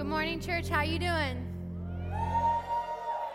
Good morning, church. How you doing?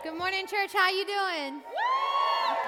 Good morning, church. How you doing?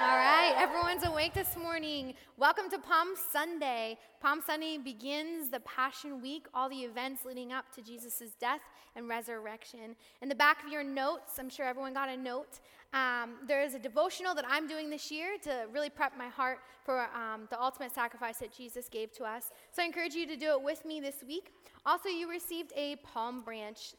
All right, everyone's awake this morning. Welcome to Palm Sunday. Palm Sunday begins the Passion Week, all the events leading up to Jesus' death and resurrection. In the back of your notes, I'm sure everyone got a note. Um, there is a devotional that I'm doing this year to really prep my heart for um, the ultimate sacrifice that Jesus gave to us. So I encourage you to do it with me this week. Also, you received a palm branch.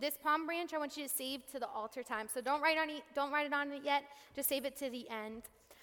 This palm branch I want you to save to the altar time. So don't write on it, don't write it on it yet. Just save it to the end.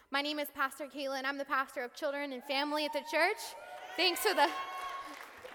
My name is Pastor and I'm the pastor of children and family at the church. Thanks for the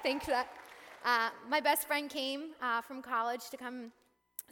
thanks for that. Uh, my best friend came uh, from college to come.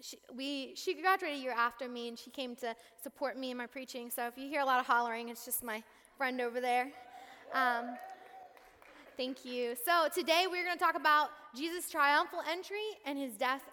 She, we, she graduated a year after me, and she came to support me in my preaching. So if you hear a lot of hollering, it's just my friend over there. Um, thank you. So today we're going to talk about Jesus' triumphal entry and his death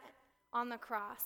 on the cross.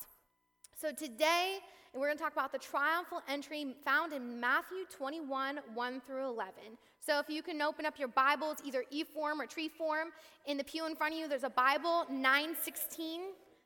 So today we're going to talk about the triumphal entry found in Matthew 21, 1 through 11. So if you can open up your Bibles, either e form or tree form, in the pew in front of you, there's a Bible, 916,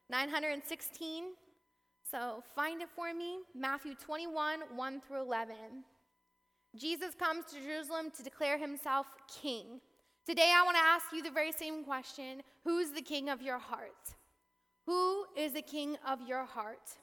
916. So find it for me, Matthew 21, 1 through 11. Jesus comes to Jerusalem to declare himself king. Today, I want to ask you the very same question Who's the king of your heart? Who is the king of your heart?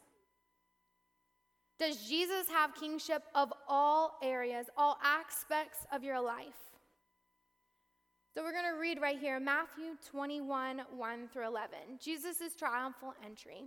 Does Jesus have kingship of all areas, all aspects of your life? So we're going to read right here Matthew 21 1 through 11. Jesus' triumphal entry.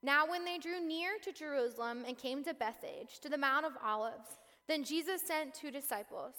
Now, when they drew near to Jerusalem and came to Bethphage, to the Mount of Olives, then Jesus sent two disciples,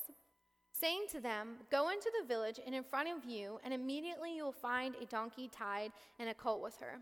saying to them, Go into the village and in front of you, and immediately you will find a donkey tied and a colt with her.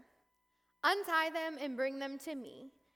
Untie them and bring them to me.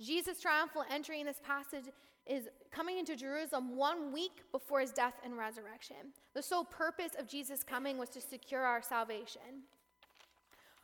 Jesus' triumphal entry in this passage is coming into Jerusalem one week before his death and resurrection. The sole purpose of Jesus' coming was to secure our salvation.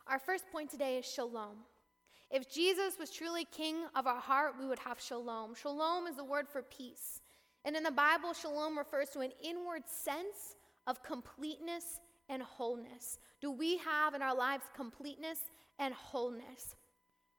Our first point today is shalom. If Jesus was truly king of our heart, we would have shalom. Shalom is the word for peace. And in the Bible, shalom refers to an inward sense of completeness and wholeness. Do we have in our lives completeness and wholeness?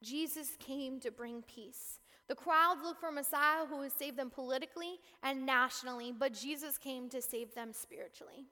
Jesus came to bring peace. The crowds looked for Messiah who would save them politically and nationally, but Jesus came to save them spiritually.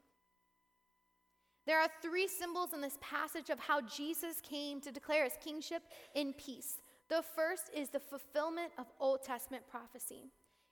There are three symbols in this passage of how Jesus came to declare his kingship in peace. The first is the fulfillment of Old Testament prophecy.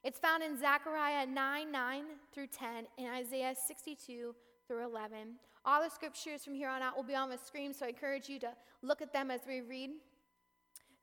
It's found in Zechariah 9 9 through 10 and Isaiah 62 through 11. All the scriptures from here on out will be on the screen, so I encourage you to look at them as we read.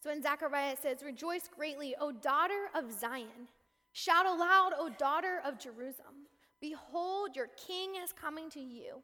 So in Zechariah it says, Rejoice greatly, O daughter of Zion. Shout aloud, O daughter of Jerusalem. Behold, your king is coming to you.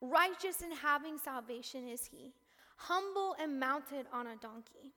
Righteous and having salvation is he, humble and mounted on a donkey.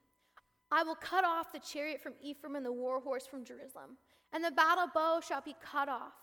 I will cut off the chariot from Ephraim and the war horse from Jerusalem, and the battle bow shall be cut off.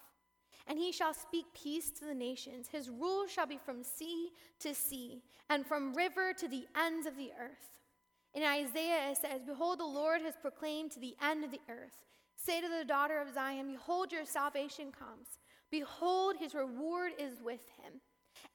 And he shall speak peace to the nations. His rule shall be from sea to sea, and from river to the ends of the earth. In Isaiah, it says, Behold, the Lord has proclaimed to the end of the earth. Say to the daughter of Zion, Behold, your salvation comes. Behold, his reward is with him,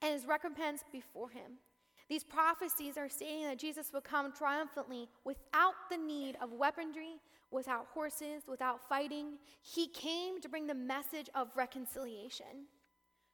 and his recompense before him. These prophecies are saying that Jesus will come triumphantly without the need of weaponry, without horses, without fighting. He came to bring the message of reconciliation.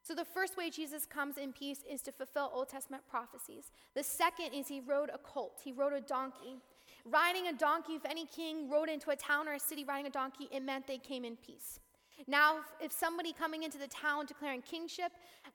So, the first way Jesus comes in peace is to fulfill Old Testament prophecies. The second is he rode a colt, he rode a donkey. Riding a donkey, if any king rode into a town or a city riding a donkey, it meant they came in peace. Now, if, somebody coming into the town declaring kingship,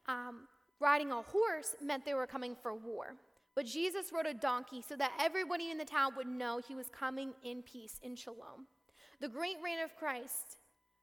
um, riding a horse meant they were coming for war. But Jesus rode a donkey so that everybody in the town would know he was coming in peace, in shalom. The great reign of Christ,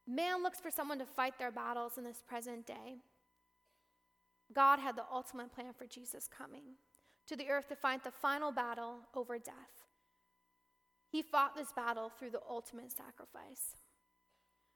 man looks for someone to fight their battles in this present day. God had the ultimate plan for Jesus coming to the earth to fight the final battle over death. He fought this battle through the ultimate sacrifice.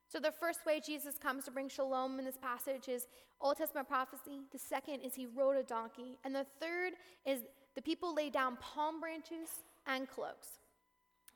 So, the first way Jesus comes to bring shalom in this passage is Old Testament prophecy. The second is he rode a donkey. And the third is the people lay down palm branches and cloaks.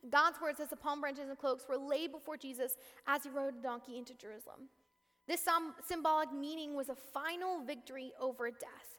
God's word says the palm branches and cloaks were laid before Jesus as he rode a donkey into Jerusalem. This symbolic meaning was a final victory over death.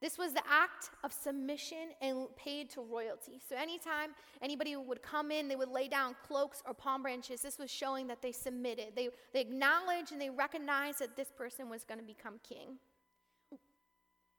This was the act of submission and paid to royalty. So, anytime anybody would come in, they would lay down cloaks or palm branches. This was showing that they submitted. They, they acknowledged and they recognized that this person was going to become king.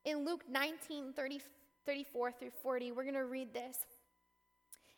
In Luke 19 30, 34 through 40, we're going to read this.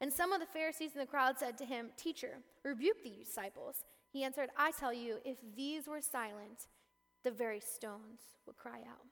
And some of the Pharisees in the crowd said to him, Teacher, rebuke the disciples. He answered, I tell you, if these were silent, the very stones would cry out.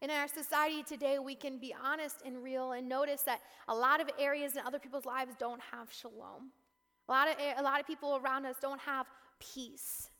In our society today, we can be honest and real and notice that a lot of areas in other people's lives don't have shalom. A lot of, a lot of people around us don't have peace.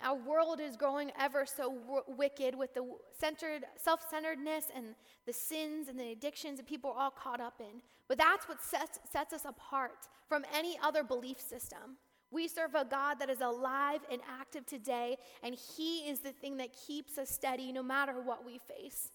Our world is growing ever so w- wicked with the centered, self-centeredness and the sins and the addictions that people are all caught up in. But that's what sets, sets us apart from any other belief system. We serve a God that is alive and active today, and He is the thing that keeps us steady no matter what we face.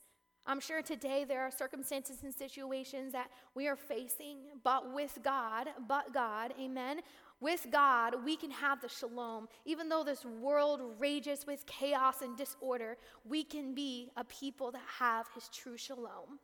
I'm sure today there are circumstances and situations that we are facing, but with God, but God, amen. With God, we can have the shalom. Even though this world rages with chaos and disorder, we can be a people that have His true shalom.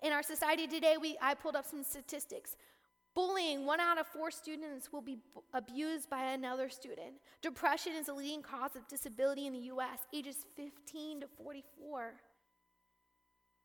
In our society today, we, I pulled up some statistics. Bullying, one out of four students will be abused by another student. Depression is the leading cause of disability in the US, ages 15 to 44.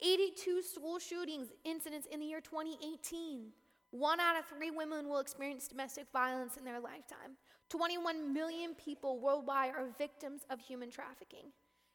82 school shootings incidents in the year 2018. One out of three women will experience domestic violence in their lifetime. 21 million people worldwide are victims of human trafficking.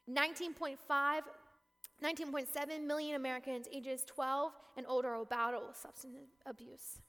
19.5 19.7 million Americans ages 12 and older are battle with substance abuse.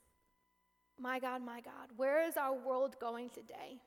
My God, my God, where is our world going today?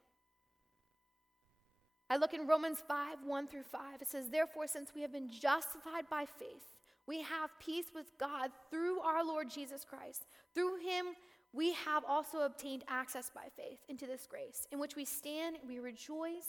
I look in Romans 5 1 through 5. It says, Therefore, since we have been justified by faith, we have peace with God through our Lord Jesus Christ. Through him, we have also obtained access by faith into this grace, in which we stand and we rejoice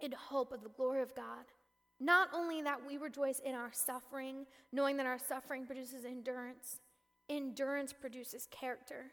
in hope of the glory of God. Not only that we rejoice in our suffering, knowing that our suffering produces endurance, endurance produces character.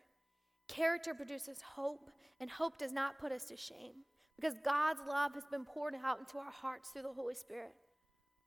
Character produces hope, and hope does not put us to shame because God's love has been poured out into our hearts through the Holy Spirit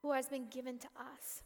who has been given to us.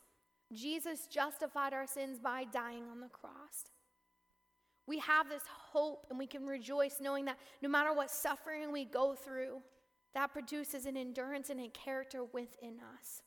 Jesus justified our sins by dying on the cross. We have this hope and we can rejoice knowing that no matter what suffering we go through, that produces an endurance and a character within us.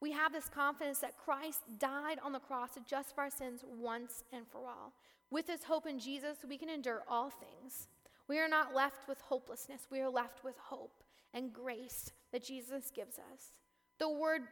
We have this confidence that Christ died on the cross to justify our sins once and for all. With this hope in Jesus, we can endure all things. We are not left with hopelessness, we are left with hope and grace that Jesus gives us. The word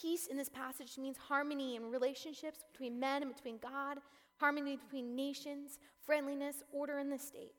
peace in this passage means harmony in relationships between men and between God, harmony between nations, friendliness, order in the state.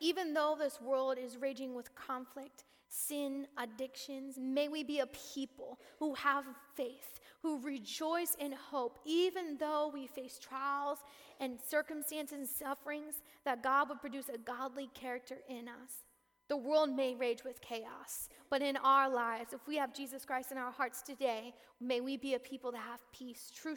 Even though this world is raging with conflict, sin, addictions, may we be a people who have faith, who rejoice in hope, even though we face trials and circumstances and sufferings, that God would produce a godly character in us. The world may rage with chaos, but in our lives, if we have Jesus Christ in our hearts today, may we be a people that have peace, true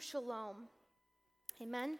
shalom. Amen.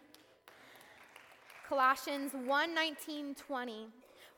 Colossians 1 19, 20.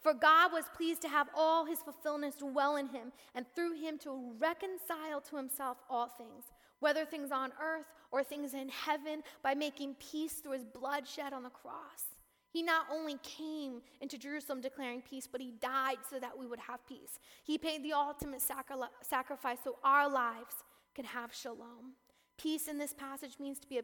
For God was pleased to have all his fulfillment dwell in him, and through him to reconcile to himself all things, whether things on earth or things in heaven, by making peace through his blood shed on the cross. He not only came into Jerusalem declaring peace, but he died so that we would have peace. He paid the ultimate sacri- sacrifice so our lives can have shalom. Peace in this passage means to be a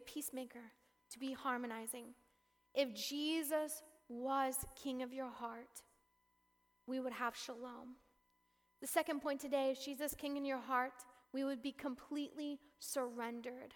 peacemaker, to be harmonizing. If Jesus was king of your heart, we would have shalom. The second point today is Jesus king in your heart, we would be completely surrendered.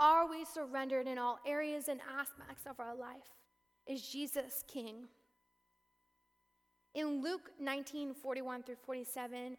Are we surrendered in all areas and aspects of our life? Is Jesus king? In Luke 19 41 through 47,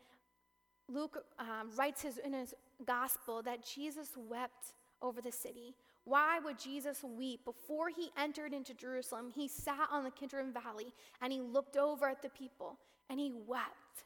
Luke um, writes his, in his gospel that Jesus wept over the city. Why would Jesus weep? Before he entered into Jerusalem, he sat on the Kidron Valley and he looked over at the people and he wept.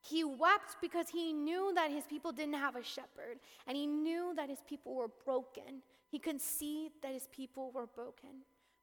He wept because he knew that his people didn't have a shepherd and he knew that his people were broken. He could see that his people were broken.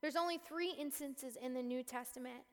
There's only three instances in the New Testament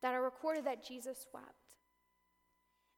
that are recorded that Jesus wept.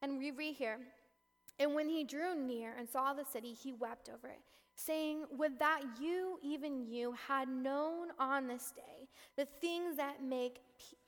And we read here, and when he drew near and saw the city, he wept over it saying, Would that you, even you, had known on this day the things that make,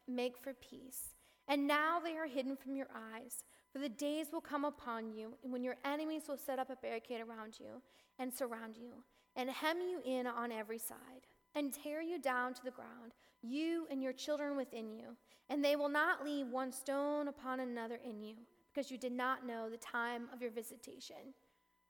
make for peace. And now they are hidden from your eyes. For the days will come upon you when your enemies will set up a barricade around you and surround you, and hem you in on every side, and tear you down to the ground, you and your children within you. And they will not leave one stone upon another in you, because you did not know the time of your visitation.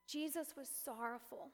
Jesus was sorrowful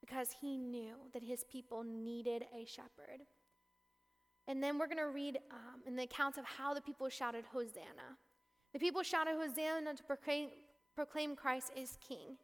because he knew that his people needed a shepherd. And then we're going to read um, in the accounts of how the people shouted, Hosanna. The people shouted, Hosanna to proclaim, proclaim Christ as king.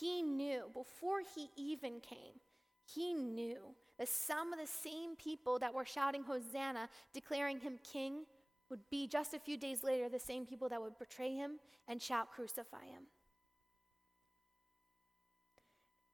He knew, before he even came, he knew that some of the same people that were shouting Hosanna, declaring him king, would be just a few days later the same people that would betray him and shout, Crucify him.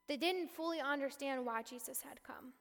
They didn't fully understand why Jesus had come.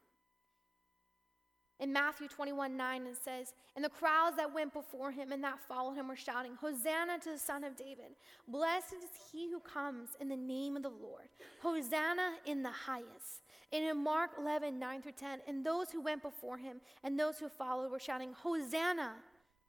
In Matthew 21 9, it says, And the crowds that went before him and that followed him were shouting, Hosanna to the Son of David. Blessed is he who comes in the name of the Lord. Hosanna in the highest. And in Mark 11 9 through 10, and those who went before him and those who followed were shouting, Hosanna.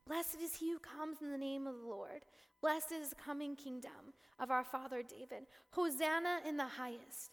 Blessed is he who comes in the name of the Lord. Blessed is the coming kingdom of our father David. Hosanna in the highest.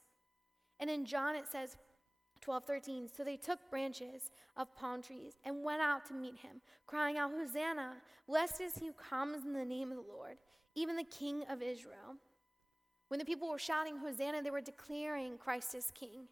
And in John it says, 12, 13. So they took branches of palm trees and went out to meet him, crying out, Hosanna! Blessed is he who comes in the name of the Lord, even the King of Israel. When the people were shouting Hosanna, they were declaring Christ as King.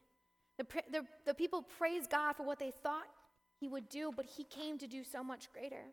The, the, the people praised God for what they thought he would do, but he came to do so much greater.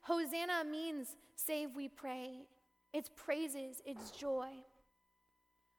Hosanna means save, we pray. It's praises, it's joy.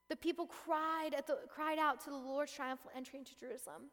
The people cried, at the, cried out to the Lord's triumphal entry into Jerusalem.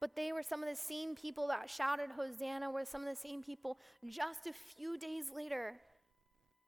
But they were some of the same people that shouted Hosanna, were some of the same people just a few days later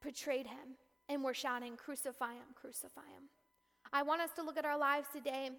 betrayed him and were shouting, Crucify him, crucify him. I want us to look at our lives today.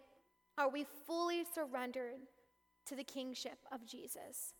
Are we fully surrendered to the kingship of Jesus?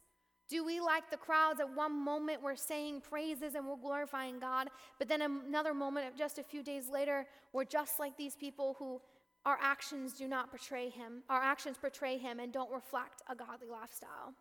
Do we, like the crowds, at one moment we're saying praises and we're glorifying God, but then another moment, just a few days later, we're just like these people who our actions do not portray Him, our actions portray Him and don't reflect a godly lifestyle?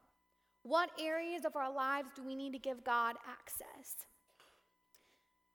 What areas of our lives do we need to give God access?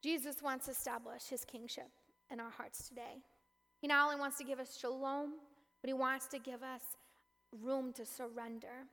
Jesus wants to establish His kingship in our hearts today. He not only wants to give us shalom, but He wants to give us room to surrender.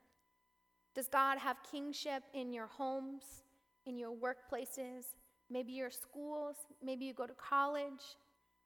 Does God have kingship in your homes, in your workplaces, maybe your schools, maybe you go to college,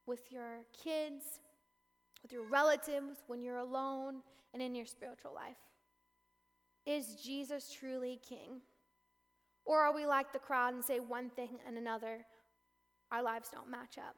with your kids, with your relatives, when you're alone, and in your spiritual life? Is Jesus truly king? Or are we like the crowd and say one thing and another? Our lives don't match up.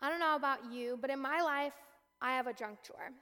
I don't know about you, but in my life, I have a junk drawer.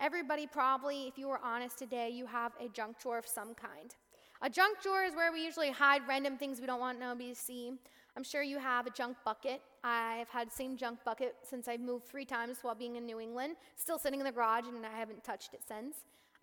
Everybody probably, if you were honest today, you have a junk drawer of some kind. A junk drawer is where we usually hide random things we don't want nobody to see. I'm sure you have a junk bucket. I've had the same junk bucket since I've moved three times while being in New England, still sitting in the garage, and I haven't touched it since.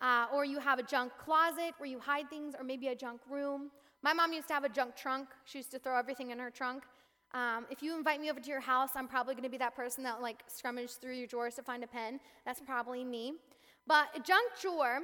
uh, or you have a junk closet where you hide things, or maybe a junk room. My mom used to have a junk trunk. She used to throw everything in her trunk. Um, if you invite me over to your house, I'm probably going to be that person that like scrummaged through your drawers to find a pen. That's probably me. But a junk drawer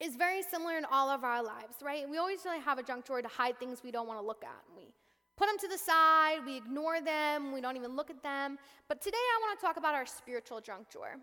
is very similar in all of our lives, right? We always really have a junk drawer to hide things we don't want to look at. We put them to the side, we ignore them, we don't even look at them. But today I want to talk about our spiritual junk drawer.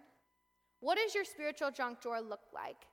What does your spiritual junk drawer look like?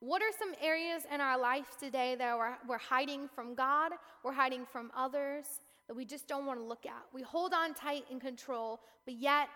What are some areas in our life today that we're, we're hiding from God, we're hiding from others, that we just don't want to look at? We hold on tight in control, but yet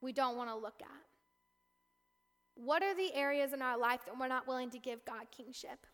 we don't want to look at. What are the areas in our life that we're not willing to give God kingship?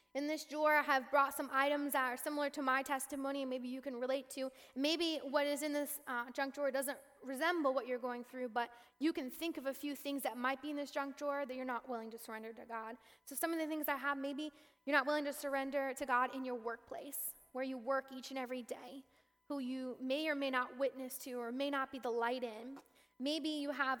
In this drawer, I have brought some items that are similar to my testimony, and maybe you can relate to. Maybe what is in this uh, junk drawer doesn't resemble what you're going through, but you can think of a few things that might be in this junk drawer that you're not willing to surrender to God. So, some of the things I have, maybe you're not willing to surrender to God in your workplace, where you work each and every day, who you may or may not witness to or may not be the light in. Maybe you have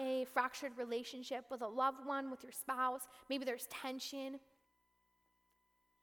a fractured relationship with a loved one, with your spouse. Maybe there's tension.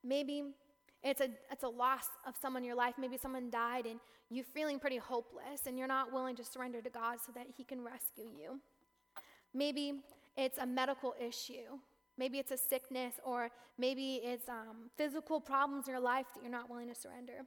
Maybe it's a, it's a loss of someone in your life. Maybe someone died and you're feeling pretty hopeless and you're not willing to surrender to God so that He can rescue you. Maybe it's a medical issue. Maybe it's a sickness, or maybe it's um, physical problems in your life that you're not willing to surrender.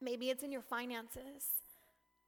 Maybe it's in your finances.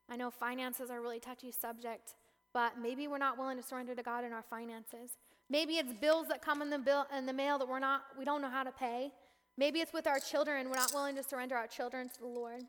I know finances are a really touchy subject but maybe we're not willing to surrender to God in our finances. Maybe it's bills that come in the bill in the mail that we're not we don't know how to pay. Maybe it's with our children, we're not willing to surrender our children to the Lord.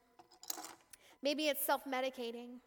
Maybe it's self-medicating.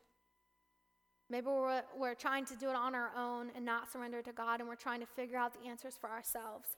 Maybe we're, we're trying to do it on our own and not surrender to God, and we're trying to figure out the answers for ourselves.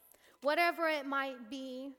Whatever it might be,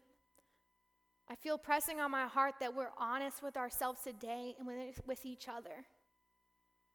I feel pressing on my heart that we're honest with ourselves today and with, with each other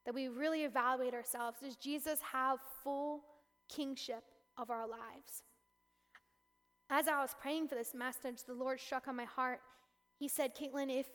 that we really evaluate ourselves. Does Jesus have full kingship of our lives? As I was praying for this message, the Lord struck on my heart. He said, Caitlin, if,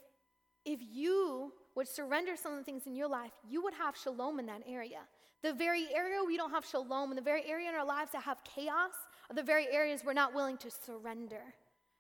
if you would surrender some of the things in your life, you would have shalom in that area. The very area we don't have shalom, and the very area in our lives that have chaos, are the very areas we're not willing to surrender.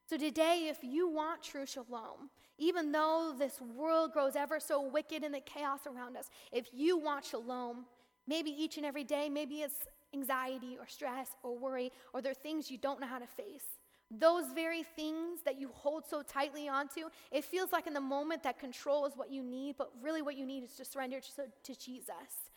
So today, if you want true shalom, even though this world grows ever so wicked in the chaos around us, if you want shalom, maybe each and every day, maybe it's anxiety or stress or worry, or there are things you don't know how to face. Those very things that you hold so tightly onto, it feels like in the moment that control is what you need, but really what you need is to surrender to, to Jesus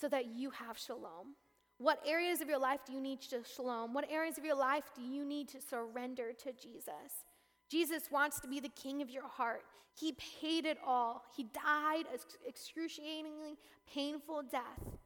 so that you have shalom. What areas of your life do you need to shalom? What areas of your life do you need to surrender to Jesus? Jesus wants to be the king of your heart. He paid it all. He died an excruciatingly painful death,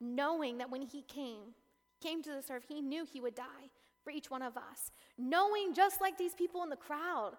knowing that when he came, came to this earth, he knew he would die for each one of us. Knowing just like these people in the crowd,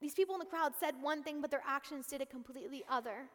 these people in the crowd said one thing, but their actions did a completely other.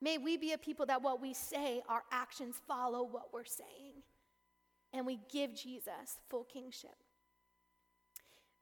May we be a people that what we say, our actions follow what we're saying. And we give Jesus full kingship.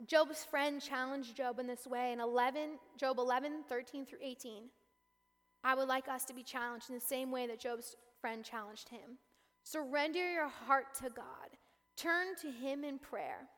Job's friend challenged Job in this way in 11, Job 11, 13 through 18. I would like us to be challenged in the same way that Job's friend challenged him. Surrender your heart to God, turn to Him in prayer,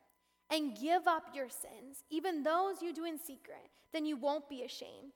and give up your sins, even those you do in secret. Then you won't be ashamed.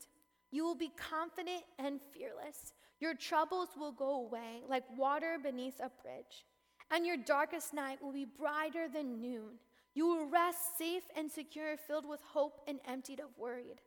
You will be confident and fearless. Your troubles will go away like water beneath a bridge, and your darkest night will be brighter than noon. You will rest safe and secure, filled with hope and emptied of worried.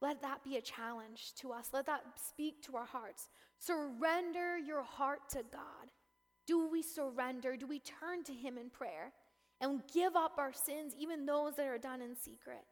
Let that be a challenge to us. Let that speak to our hearts. Surrender your heart to God. Do we surrender? Do we turn to Him in prayer and give up our sins, even those that are done in secret?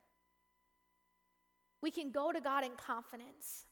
We can go to God in confidence.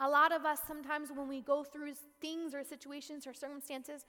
A lot of us, sometimes when we go through things or situations or circumstances,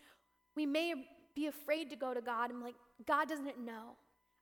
we may be afraid to go to God and like, God doesn't know.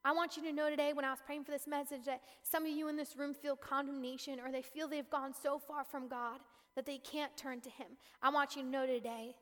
I want you to know today, when I was praying for this message, that some of you in this room feel condemnation or they feel they've gone so far from God that they can't turn to Him. I want you to know today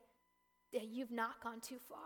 you've not gone too far.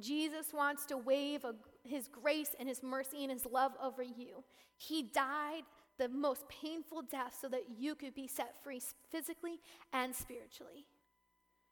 Jesus wants to wave a, His grace and His mercy and His love over you. He died the most painful death so that you could be set free physically and spiritually.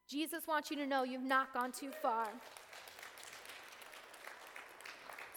Jesus wants you to know you've not gone too far.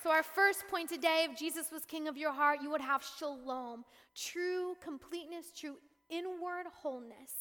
So, our first point today if Jesus was king of your heart, you would have shalom, true completeness, true inward wholeness.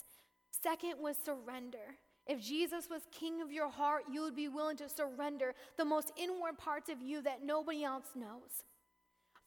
Second was surrender. If Jesus was king of your heart, you would be willing to surrender the most inward parts of you that nobody else knows.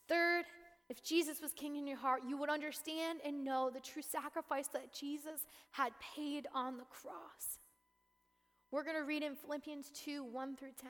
Third, if Jesus was king in your heart, you would understand and know the true sacrifice that Jesus had paid on the cross. We're going to read in Philippians 2 1 through 10.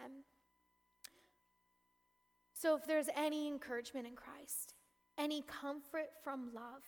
So, if there's any encouragement in Christ, any comfort from love,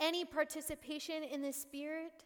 any participation in the Spirit,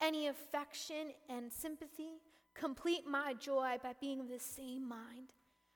any affection and sympathy, complete my joy by being of the same mind,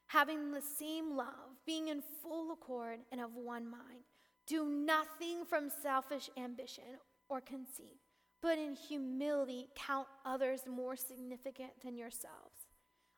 having the same love, being in full accord and of one mind. Do nothing from selfish ambition or conceit, but in humility count others more significant than yourselves.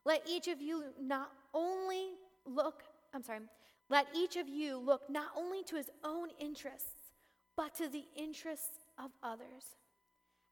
Let each of you not only look, I'm sorry, let each of you look not only to his own interests, but to the interests of others.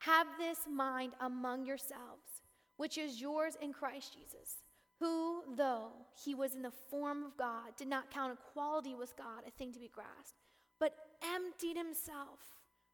Have this mind among yourselves, which is yours in Christ Jesus, who, though he was in the form of God, did not count equality with God a thing to be grasped, but emptied himself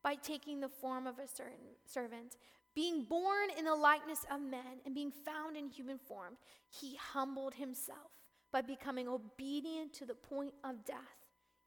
by taking the form of a certain servant. Being born in the likeness of men and being found in human form, he humbled himself by becoming obedient to the point of death,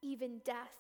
even death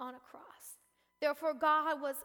on a cross. Therefore, God was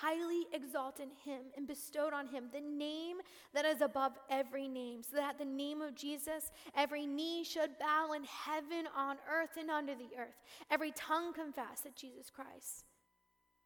highly exalted him and bestowed on him the name that is above every name, so that at the name of Jesus, every knee should bow in heaven, on earth, and under the earth. Every tongue confess that Jesus Christ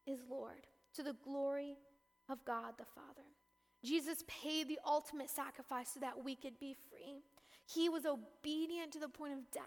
is Lord, to the glory of God the Father. Jesus paid the ultimate sacrifice so that we could be free. He was obedient to the point of death.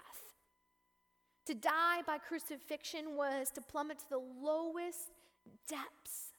To die by crucifixion was to plummet to the lowest depths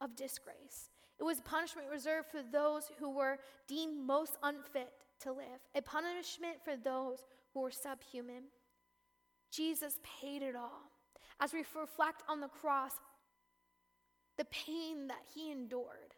of disgrace. It was punishment reserved for those who were deemed most unfit to live, a punishment for those who were subhuman. Jesus paid it all. As we reflect on the cross, the pain that he endured,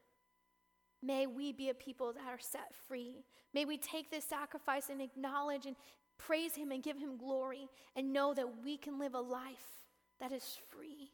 may we be a people that are set free. May we take this sacrifice and acknowledge and praise him and give him glory and know that we can live a life that is free.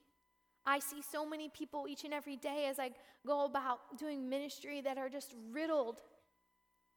I see so many people each and every day as I go about doing ministry that are just riddled,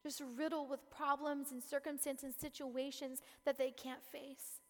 just riddled with problems and circumstances and situations that they can't face.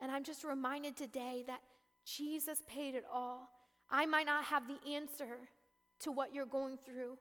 And I'm just reminded today that Jesus paid it all. I might not have the answer to what you're going through,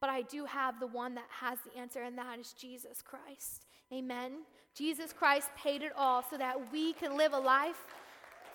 but I do have the one that has the answer, and that is Jesus Christ. Amen. Jesus Christ paid it all so that we can live a life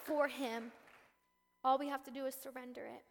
for Him. All we have to do is surrender it.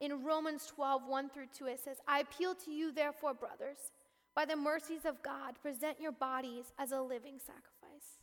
In Romans 12, 1 through 2, it says, I appeal to you, therefore, brothers, by the mercies of God, present your bodies as a living sacrifice,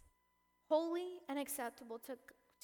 holy and acceptable to,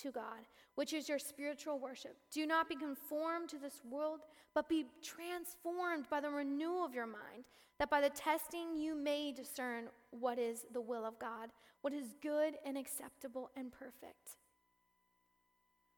to God, which is your spiritual worship. Do not be conformed to this world, but be transformed by the renewal of your mind, that by the testing you may discern what is the will of God, what is good and acceptable and perfect.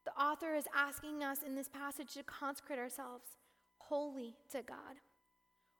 The author is asking us in this passage to consecrate ourselves wholly to God.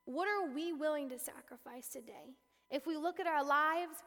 What are we willing to sacrifice today? If we look at our lives,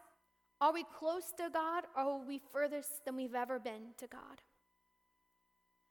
are we close to God or are we furthest than we've ever been to God?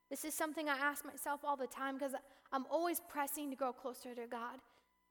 This is something I ask myself all the time because I'm always pressing to grow closer to God.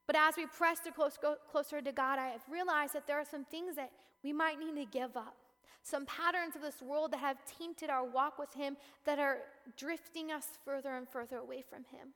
But as we press to close, go closer to God, I have realized that there are some things that we might need to give up some patterns of this world that have tainted our walk with Him that are drifting us further and further away from Him?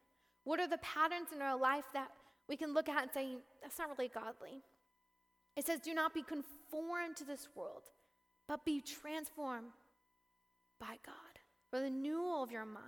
What are the patterns in our life that we can look at and say, that's not really godly? It says, do not be conformed to this world, but be transformed by God for the renewal of your mind.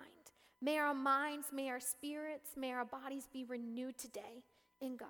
May our minds, may our spirits, may our bodies be renewed today in God.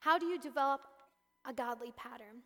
How do you develop a godly pattern?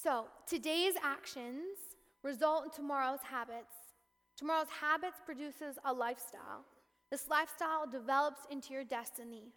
So, today's actions result in tomorrow's habits. Tomorrow's habits produces a lifestyle. This lifestyle develops into your destiny.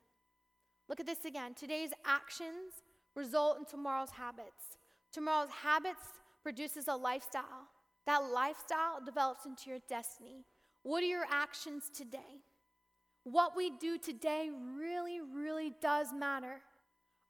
Look at this again. Today's actions result in tomorrow's habits. Tomorrow's habits produces a lifestyle. That lifestyle develops into your destiny. What are your actions today? What we do today really, really does matter.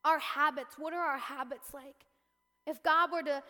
Our habits, what are our habits like? If God were to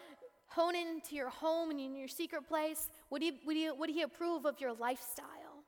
hone into your home and in your secret place, would he, would, he, would he approve of your lifestyle?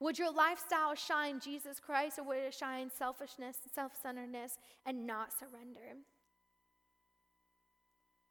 Would your lifestyle shine Jesus Christ or would it shine selfishness, self centeredness, and not surrender?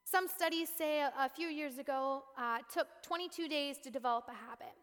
Some studies say a, a few years ago uh, took 22 days to develop a habit.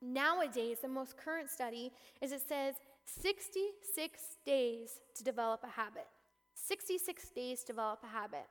Nowadays, the most current study is it says 66 days to develop a habit. 66 days to develop a habit.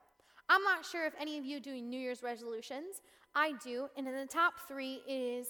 I'm not sure if any of you do New Year's resolutions. I do, and in the top three is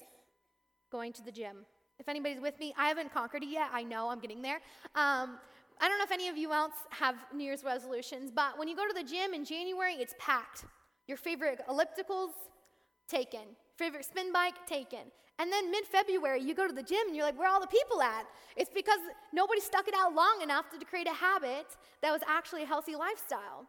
going to the gym. If anybody's with me, I haven't conquered it yet. I know I'm getting there. Um, I don't know if any of you else have New Year's resolutions, but when you go to the gym in January, it's packed. Your favorite ellipticals, taken. Favorite spin bike, taken. And then mid February, you go to the gym and you're like, where are all the people at? It's because nobody stuck it out long enough to create a habit that was actually a healthy lifestyle.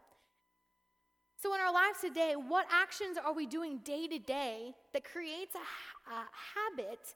So, in our lives today, what actions are we doing day to day that creates a, a habit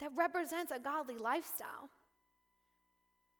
that represents a godly lifestyle?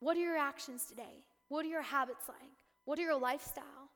What are your actions today? What are your habits like? What are your lifestyle?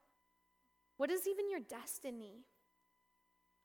What is even your destiny?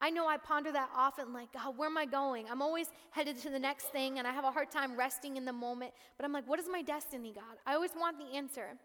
I know I ponder that often, like, God, where am I going? I'm always headed to the next thing, and I have a hard time resting in the moment. But I'm like, what is my destiny, God? I always want the answer.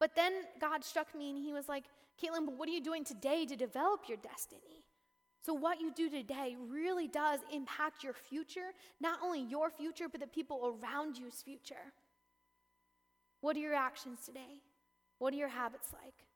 But then God struck me, and He was like, Caitlin, but what are you doing today to develop your destiny? So, what you do today really does impact your future, not only your future, but the people around you's future. What are your actions today? What are your habits like?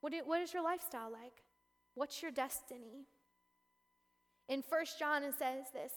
What, do, what is your lifestyle like? What's your destiny? In 1 John, it says this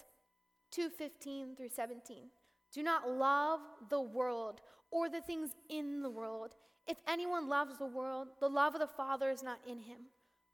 2:15 through 17. Do not love the world or the things in the world. If anyone loves the world, the love of the Father is not in him.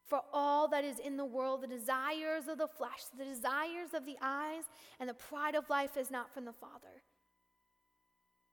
For all that is in the world, the desires of the flesh, the desires of the eyes, and the pride of life is not from the Father,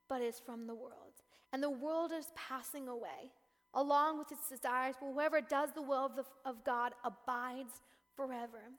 but is from the world. And the world is passing away, along with its desires, but whoever does the will of, the, of God abides forever.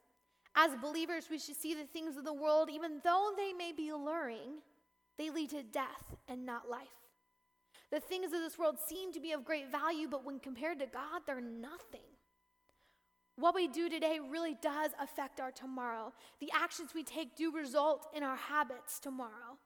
As believers, we should see the things of the world, even though they may be alluring, they lead to death and not life. The things of this world seem to be of great value, but when compared to God, they're nothing. What we do today really does affect our tomorrow. The actions we take do result in our habits tomorrow.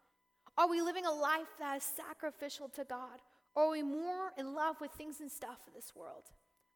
Are we living a life that is sacrificial to God? Or are we more in love with things and stuff of this world?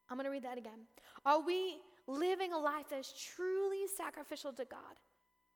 I'm going to read that again. Are we living a life that is truly sacrificial to God?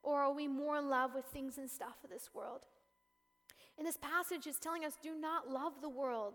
Or are we more in love with things and stuff of this world? And this passage is telling us do not love the world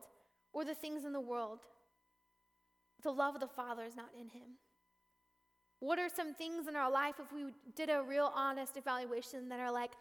or the things in the world. The love of the Father is not in him. What are some things in our life, if we did a real honest evaluation, that are like,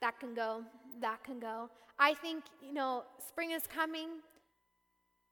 that can go, that can go? I think, you know, spring is coming.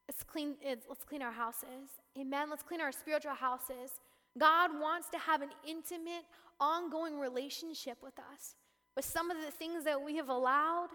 Let's clean, let's clean our houses. Amen. Let's clean our spiritual houses. God wants to have an intimate, ongoing relationship with us. But some of the things that we have allowed,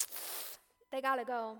they got to go.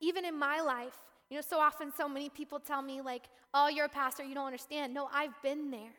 Even in my life, you know, so often so many people tell me, like, oh, you're a pastor, you don't understand. No, I've been there.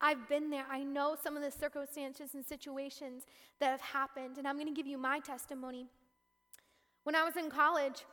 I've been there. I know some of the circumstances and situations that have happened, and I'm going to give you my testimony. When I was in college,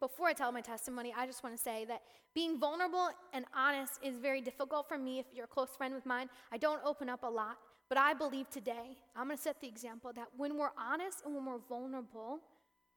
before I tell my testimony, I just want to say that being vulnerable and honest is very difficult for me if you're a close friend with mine. I don't open up a lot, but I believe today, I'm going to set the example that when we're honest and when we're vulnerable,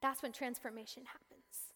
that's when transformation happens.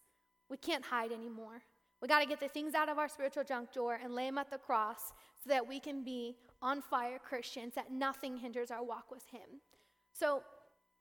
We can't hide anymore. We got to get the things out of our spiritual junk drawer and lay them at the cross so that we can be on fire Christians, that nothing hinders our walk with Him. So,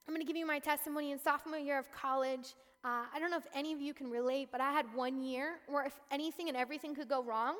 I'm going to give you my testimony in sophomore year of college. Uh, I don't know if any of you can relate, but I had one year where if anything and everything could go wrong,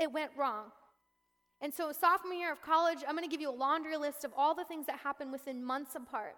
it went wrong. And so, sophomore year of college, I'm going to give you a laundry list of all the things that happened within months apart.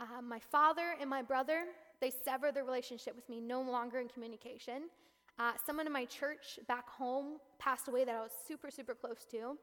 Uh, my father and my brother, they severed their relationship with me, no longer in communication. Uh, someone in my church back home passed away that I was super, super close to.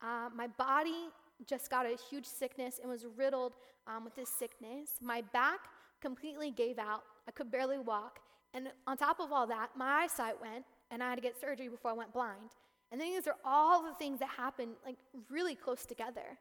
Uh, my body just got a huge sickness and was riddled um, with this sickness. My back completely gave out. I could barely walk. And on top of all that, my eyesight went, and I had to get surgery before I went blind. And then these are all the things that happened like really close together.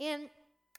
And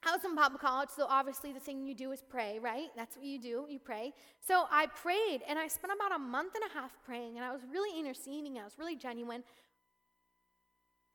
I was in Bible college, so obviously the thing you do is pray, right? That's what you do, you pray. So I prayed, and I spent about a month and a half praying, and I was really interceding, I was really genuine.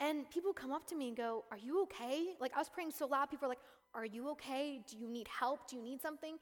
And people come up to me and go, Are you okay? Like, I was praying so loud, people are like, Are you okay? Do you need help? Do you need something?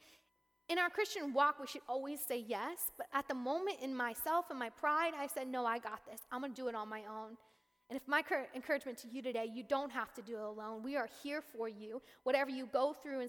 In our Christian walk, we should always say yes, but at the moment in myself and my pride, I said, No, I got this. I'm gonna do it on my own. And if my encouragement to you today, you don't have to do it alone. We are here for you. Whatever you go through in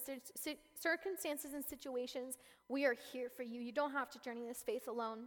circumstances and situations, we are here for you. You don't have to journey this faith alone.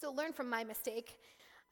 So learn from my mistake.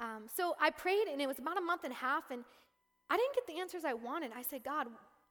Um, so I prayed, and it was about a month and a half, and I didn't get the answers I wanted. I said, God,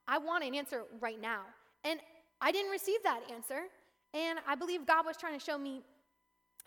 I want an answer right now. And I didn't receive that answer. And I believe God was trying to show me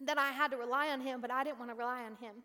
that I had to rely on Him, but I didn't want to rely on Him.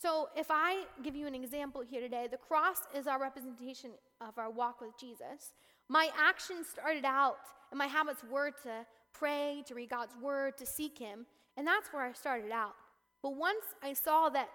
So, if I give you an example here today, the cross is our representation of our walk with Jesus. My actions started out, and my habits were to pray, to read God's word, to seek Him, and that's where I started out. But once I saw that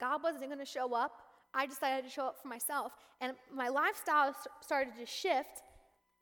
God wasn't going to show up, I decided to show up for myself, and my lifestyle started to shift,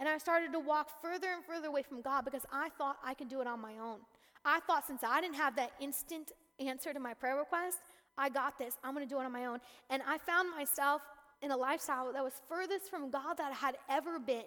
and I started to walk further and further away from God because I thought I could do it on my own. I thought since I didn't have that instant answer to my prayer request, I got this. I'm going to do it on my own. And I found myself in a lifestyle that was furthest from God that I had ever been.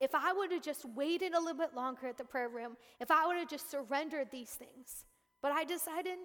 If I would have just waited a little bit longer at the prayer room, if I would have just surrendered these things. But I decided,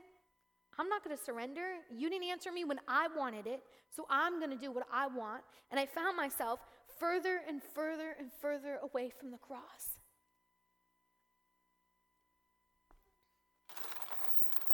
I'm not going to surrender. You didn't answer me when I wanted it, so I'm going to do what I want. And I found myself further and further and further away from the cross.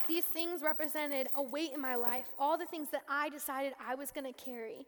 These things represented a weight in my life, all the things that I decided I was going to carry.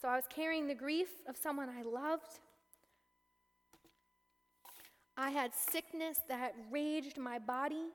So I was carrying the grief of someone I loved. I had sickness that raged my body.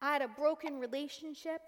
I had a broken relationship.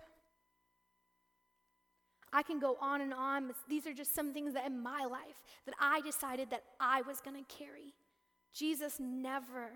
I can go on and on. These are just some things that in my life that I decided that I was going to carry. Jesus never,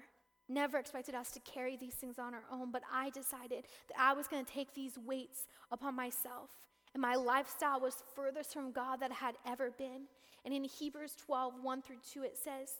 never expected us to carry these things on our own, but I decided that I was going to take these weights upon myself. And my lifestyle was furthest from God that had ever been. And in Hebrews 12, 1 through 2, it says,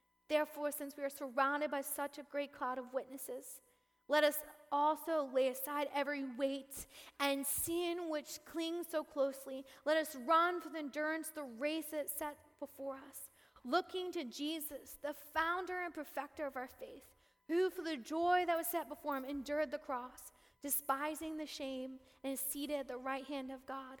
Therefore, since we are surrounded by such a great cloud of witnesses, let us also lay aside every weight and sin which clings so closely. Let us run with endurance the race that's set before us looking to Jesus, the founder and perfecter of our faith, who for the joy that was set before him endured the cross, despising the shame, and is seated at the right hand of God.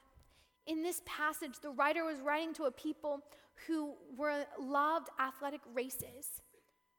In this passage, the writer was writing to a people who were loved athletic races.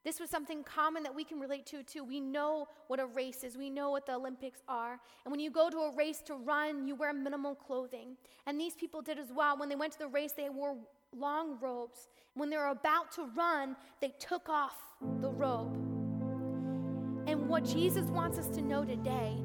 This was something common that we can relate to too. We know what a race is. We know what the Olympics are. And when you go to a race to run, you wear minimal clothing. And these people did as well. When they went to the race, they wore long robes. When they were about to run, they took off the robe. And what Jesus wants us to know today,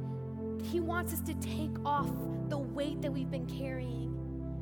He wants us to take off the weight that we've been carrying.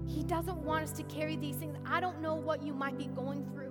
He doesn't want us to carry these things. I don't know what you might be going through.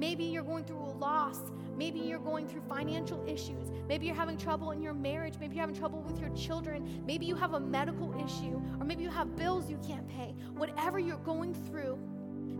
Maybe you're going through a loss. Maybe you're going through financial issues. Maybe you're having trouble in your marriage. Maybe you're having trouble with your children. Maybe you have a medical issue, or maybe you have bills you can't pay. Whatever you're going through,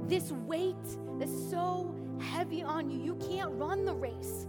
this weight is so heavy on you. You can't run the race.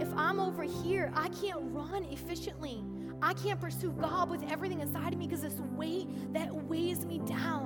If I'm over here, I can't run efficiently. I can't pursue God with everything inside of me because this weight that weighs me down.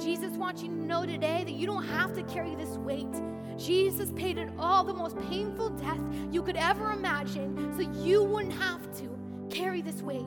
Jesus wants you to know today that you don't have to carry this weight. Jesus paid it all, the most painful death you could ever imagine, so you wouldn't have to carry this weight.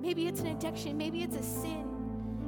Maybe it's an addiction, maybe it's a sin,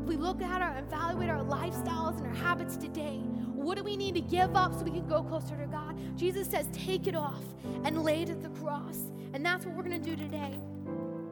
If we look at our evaluate our lifestyles and our habits today, what do we need to give up so we can go closer to God? Jesus says, take it off and lay it at the cross. And that's what we're going to do today.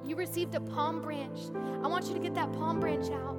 You received a palm branch. I want you to get that palm branch out.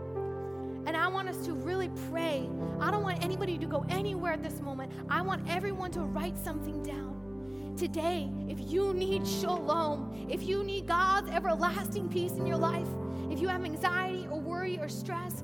And I want us to really pray. I don't want anybody to go anywhere at this moment. I want everyone to write something down. Today, if you need shalom, if you need God's everlasting peace in your life, if you have anxiety or worry or stress,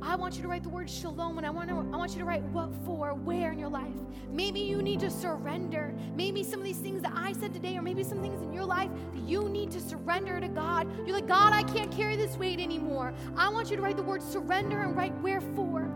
I want you to write the word shalom and I want, to, I want you to write what for, where in your life. Maybe you need to surrender. Maybe some of these things that I said today, or maybe some things in your life that you need to surrender to God. You're like, God, I can't carry this weight anymore. I want you to write the word surrender and write where for.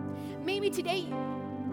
Maybe today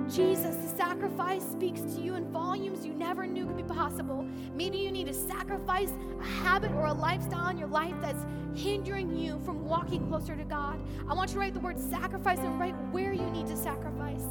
Jesus, the sacrifice speaks to you in volumes you never knew could be possible. Maybe you need to sacrifice a habit or a lifestyle in your life that's hindering you from walking closer to God. I want you to write the word sacrifice and write where you need to sacrifice.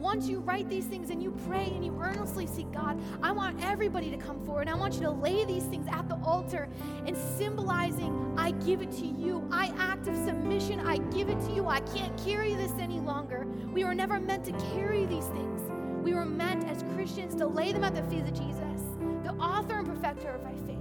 Once you write these things and you pray and you earnestly seek God, I want everybody to come forward. I want you to lay these things at the altar and symbolizing, I give it to you. I act of submission. I give it to you. I can't carry this any longer. We were never meant to carry these things. We were meant as Christians to lay them at the feet of Jesus, the author and perfecter of our faith.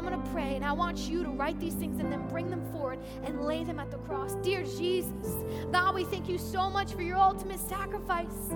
I'm going to pray, and I want you to write these things and then bring them forward and lay them at the cross. Dear Jesus, God, we thank you so much for your ultimate sacrifice.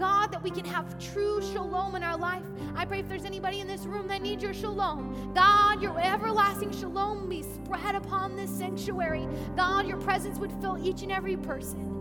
God, that we can have true shalom in our life. I pray if there's anybody in this room that needs your shalom, God, your everlasting shalom be spread upon this sanctuary. God, your presence would fill each and every person.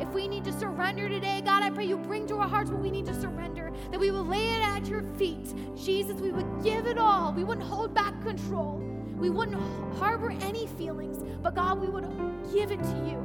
If we need to surrender today, God, I pray you bring to our hearts what we need to surrender, that we will lay it at your feet. Jesus, we would give it all. We wouldn't hold back control. We wouldn't harbor any feelings, but God, we would give it to you.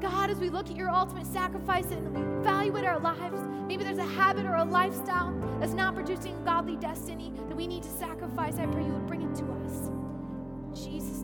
God, as we look at your ultimate sacrifice and we evaluate our lives, maybe there's a habit or a lifestyle that's not producing godly destiny that we need to sacrifice. I pray you would bring it to us. Jesus'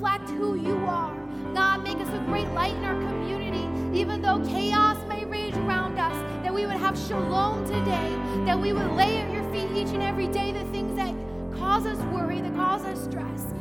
reflect who you are. God, make us a great light in our community, even though chaos may rage around us, that we would have shalom today, that we would lay at your feet each and every day the things that cause us worry, that cause us stress.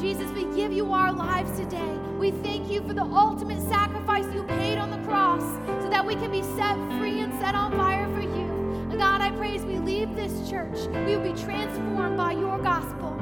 Jesus, we give you our lives today. We thank you for the ultimate sacrifice you paid on the cross so that we can be set free and set on fire for you. And God, I pray as we leave this church, we will be transformed by your gospel.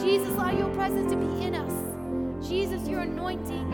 Jesus, allow your presence to be in us. Your anointing.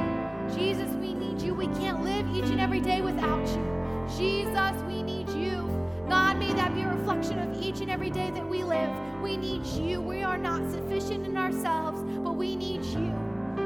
Jesus, we need you. We can't live each and every day without you. Jesus, we need you. God, may that be a reflection of each and every day that we live. We need you. We are not sufficient in ourselves, but we need you.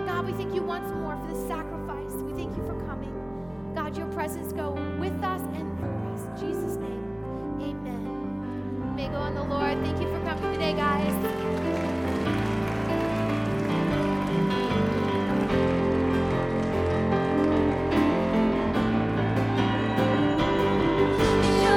God, we thank you once more for the sacrifice. We thank you for coming. God, your presence go with us and through us. In Jesus' name, amen. May go on the Lord. Thank you for coming today, guys.